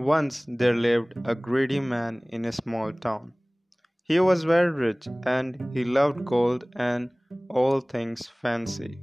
Once there lived a greedy man in a small town. He was very rich and he loved gold and all things fancy.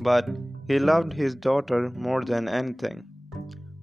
But he loved his daughter more than anything.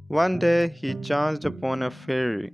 One day he chanced upon a fairy.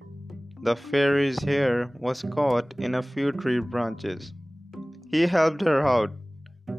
The fairy's hair was caught in a few tree branches. He helped her out,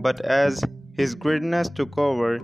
but as his greediness took over,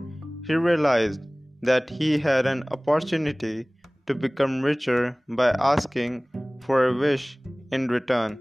he realized that he had an opportunity to become richer by asking for a wish in return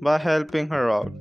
by helping her out.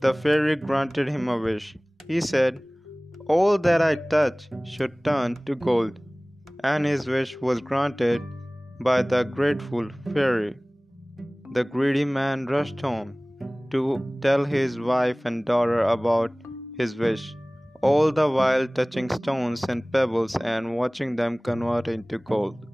The fairy granted him a wish. He said, All that I touch should turn to gold, and his wish was granted by the grateful fairy. The greedy man rushed home to tell his wife and daughter about his wish, all the while touching stones and pebbles and watching them convert into gold.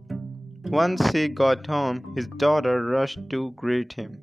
Once he got home, his daughter rushed to greet him.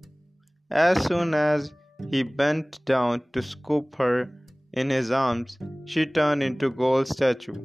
As soon as he bent down to scoop her in his arms, she turned into a gold statue.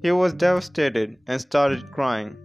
He was devastated and started crying,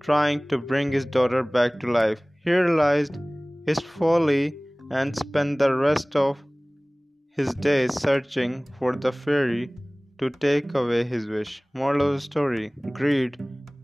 trying to bring his daughter back to life. He realized his folly and spent the rest of his days searching for the fairy to take away his wish. Moral of the story Greed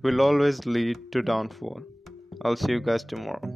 will always lead to downfall. I'll see you guys tomorrow.